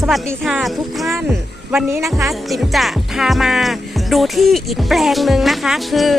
สวัสดีค่ะทุกท่าน วันนี้นะคะติ๋มจะพามาดูที่อีกแปลงหนึ่งนะคะ คือ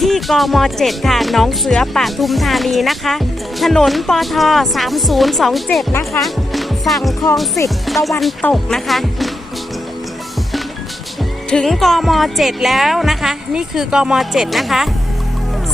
ที่กม7ค่ะน้องเสือป่าทุมธานีนะคะ ถนนปท3027 นะคะ ฝั่งคลองสิบตะวันตกนะคะ ถึงกม7แล้วนะคะ นี่คือกม7นะคะ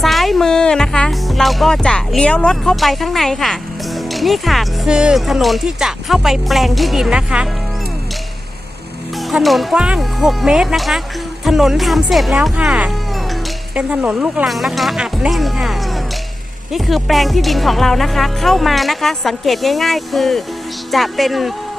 ซ้ายมือนะคะ เราก็จะเลี้ยวรถเข้าไปข้างในค่ะ นี่ค่ะคือถนนที่จะเข้าไปแปลงที่ดินนะคะ ถนนกว้าง 6 เมตรนะคะ ถนนทำเสร็จแล้วค่ะ เป็นถนนลูกลังนะคะ อัดแน่นค่ะ นี่คือแปลงที่ดินของเรานะคะ เข้ามานะคะ สังเกตง่าย ๆ คือ จะเป็น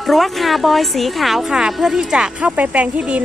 รั้วคาร์บอยสีขาวค่ะ เพื่อที่จะเข้าไปแปลงที่ดิน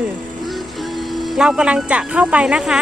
เรากำลังจะเข้าไปนะคะ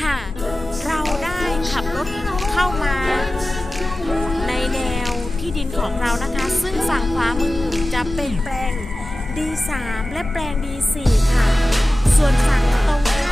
ค่ะ เราได้ขับรถเข้ามา ที่ดินของเรานะคะ ซึ่งฝั่งขวามือจะเป็นแปลง D3 และแปลง D4 ค่ะ ส่วนฝั่งตรงข้าม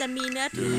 จะมีเนื้อที่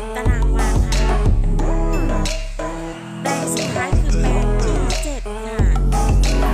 150 ตารางวาค่ะแปลงสุดท้ายคือแปลงที่7ค่ะ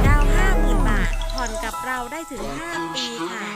ดาว 50,000 บาท ผ่อนกับเราได้ถึง 5 ปีค่ะ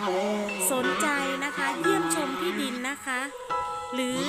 สนใจนะคะเยี่ยมชมที่ดินนะคะ หรือ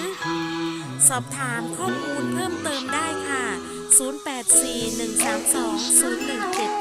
สอบถามข้อมูลเพิ่มเติมได้ค่ะ 0841320179